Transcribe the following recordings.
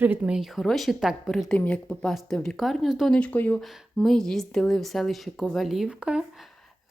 Привіт, мої хороші. Так, перед тим як попасти в лікарню з донечкою, ми їздили в селище Ковалівка,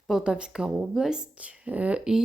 Полтавська область, е, і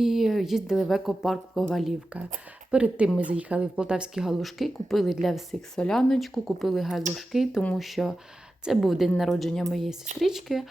їздили в екопарк Ковалівка. Перед тим ми заїхали в Полтавські галушки, купили для всіх соляночку, купили галушки, тому що це був день народження моєї сестрички,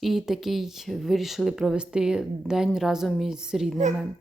і такий вирішили провести день разом із рідними.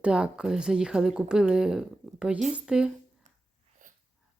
Так, заїхали, купили поїсти.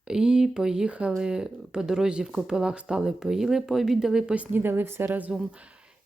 І поїхали по дорозі в Копилах, стали, поїли, пообідали, поснідали все разом.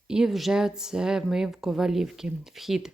І вже це ми в Ковалівці. Вхід.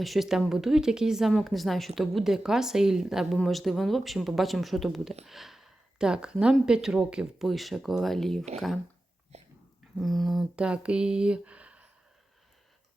Е, Щось там будують, якийсь замок, не знаю, що то буде, каса, або, можливо, ну, в общем, побачимо, що то буде. Так, нам 5 років пише Ковалівка. Ну, Так, і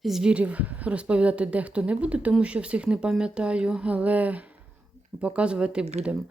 звірів розповідати дехто не буду, тому що всіх не пам'ятаю, але показувати будемо.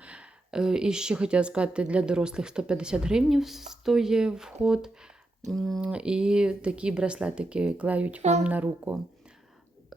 Е, І ще хотіла сказати, для дорослих 150 гривень стоїть вход. І такі браслетики клеють вам на руку.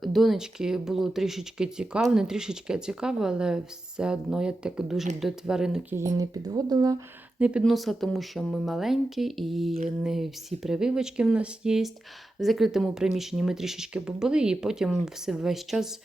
Донечки було трішечки цікаво, не трішечки а цікаво, але все одно я так дуже до тваринок її не підводила, не підносила, тому що ми маленькі і не всі прививочки в нас є. В закритому приміщенні ми трішечки побули, і потім все весь час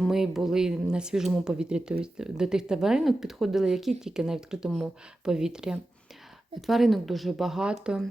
ми були на свіжому повітрі. До тих тваринок підходили, які тільки на відкритому повітрі. Тваринок дуже багато.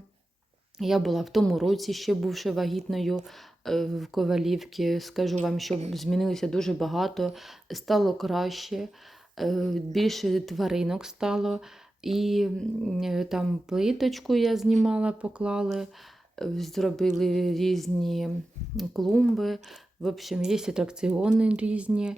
Я була в тому році, ще бувши вагітною е, в Ковалівці. Скажу вам, що змінилося дуже багато, стало краще, е, більше тваринок стало. І е, там плиточку я знімала, поклали, е, зробили різні клумби. В общем, є атракціони різні.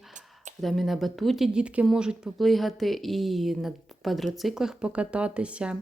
Там і на батуті дітки можуть поплигати, і на квадроциклах покататися.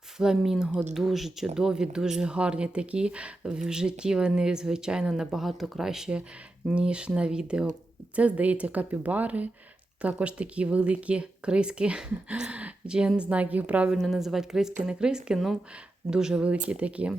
Фламінго дуже чудові, дуже гарні такі. В житті вони, звичайно, набагато краще, ніж на відео. Це, здається, капібари, також такі великі криски. Я не знаю, як їх правильно називати криски, не криски, ну дуже великі такі.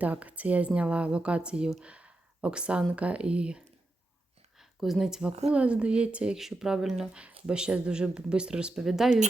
Так, це я зняла локацію Оксанка і Кузнець Вакула, здається, якщо правильно, бо зараз дуже швидко розповідаю.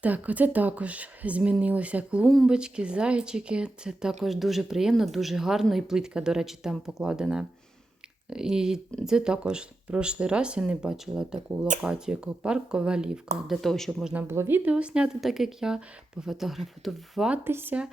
Так, оце також змінилося клумбочки, зайчики. Це також дуже приємно, дуже гарно, і плитка, до речі, там покладена. І це також в прошлий раз я не бачила таку локацію, як парк Ковалівка, для того, щоб можна було відео зняти, так як я, пофотографуватися.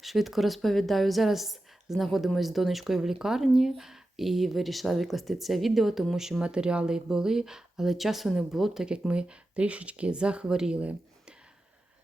Швидко розповідаю. Зараз знаходимося з донечкою в лікарні і вирішила викласти це відео, тому що матеріали були, але часу не було, так як ми трішечки захворіли.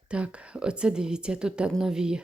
Так, оце дивіться, тут нові,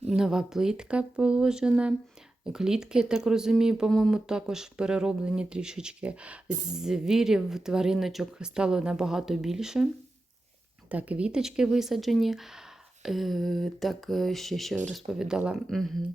нова плитка положена. Клітки, так розумію, по-моєму, також перероблені трішечки. Звірів, твариночок стало набагато більше. Так, віточки висаджені. Е, так, е, ще що розповідала. Угу.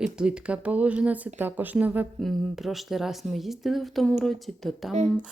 І плитка положена, це також нове. Прошлий раз ми їздили в тому році, то там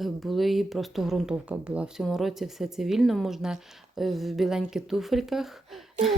е, були просто ґрунтовка була. В цьому році все цивільно, можна е, в біленьких туфельках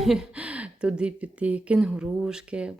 туди піти, кенгурушки.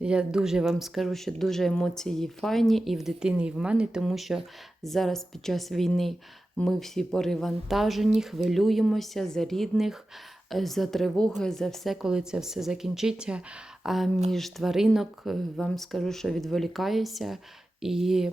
Я дуже вам скажу, що дуже емоції файні і в дитини, і в мене, тому що зараз під час війни ми всі перевантажені, хвилюємося за рідних, е, за тривоги, за все, коли це все закінчиться. А між тваринок е, вам скажу, що відволікаєшся і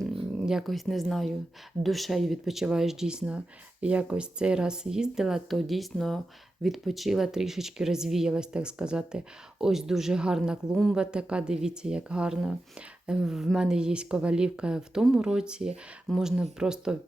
якось не знаю, душею відпочиваєш дійсно. Якось цей раз їздила, то дійсно відпочила, трішечки розвіялась, так сказати. Ось дуже гарна клумба така, дивіться, як гарно. Е, В мене є ковалівка в тому році. Можна просто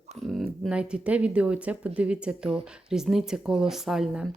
знайти те відео, це подивитися, то різниця колосальна.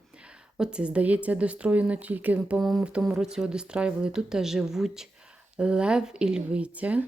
Оце, здається, достроєно тільки, по-моєму, в тому році його достраювали. Тут живуть лев і львиця.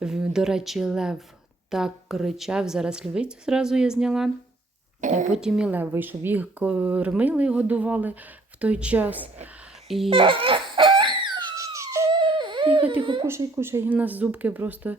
До речі, лев так кричав. Зараз львицю зразу я зняла. А потім і лев вийшов. Їх кормили і годували в той час. І. Тихо, тихо, кушай, кушай. У нас зубки просто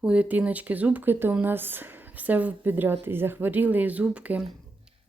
у дитиночки зубки, то у нас все підряд. І захворіли, і зубки.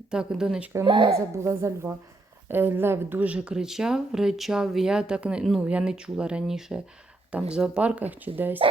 Так, донечка, мама забула за льва. Е, Лев дуже кричав, ричав. Я так не, ну, я не чула раніше там в зоопарках чи десь.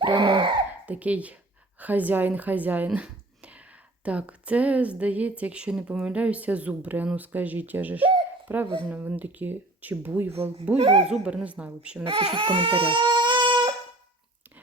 Прямо такий хазяїн-хазяїн. Так, це, здається, якщо не помиляюся, зубри. Ну скажіть, я же ж правильно, вони такі, чи буйвол? Буйвол, зубр, не знаю, взагалі. Напишіть в коментарях.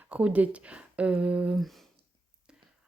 Ходять е,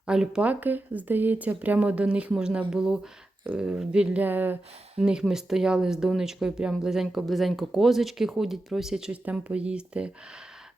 альпаки, здається, прямо до них можна було. е, Біля них ми стояли з донечкою, прямо близенько-близенько козочки ходять, просять щось там поїсти.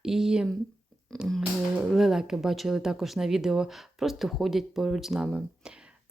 І лелеки бачили також на відео, просто ходять поруч з нами.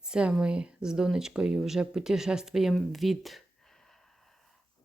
Це ми з донечкою вже путешествуємо від.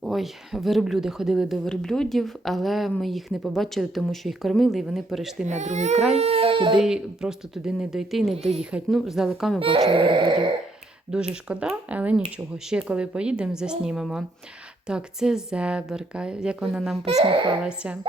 Ой, верблюди ходили до верблюдів, але ми їх не побачили, тому що їх кормили, і вони перейшли на другий край, куди просто туди не дойти і не доїхати. Ну, здалека ми бачили верблюдів. Дуже шкода, але нічого. Ще коли поїдемо, заснімемо. Так, це зеберка, як вона нам посміхалася.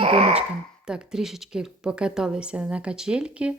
Донечка. Так, трішечки покаталися на качельки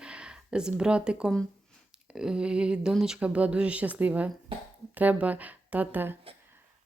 з братиком. Е, Донечка була дуже щаслива. Треба тата,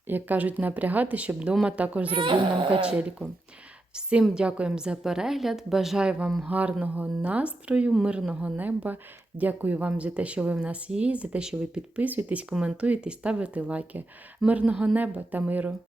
як кажуть, напрягати, щоб вдома також зробив нам качельку. Всім дякуємо за перегляд. Бажаю вам гарного настрою, мирного неба. Дякую вам за те, що ви в нас є, за те, що ви підписуєтесь, коментуєте ставите лайки. Мирного неба та миру!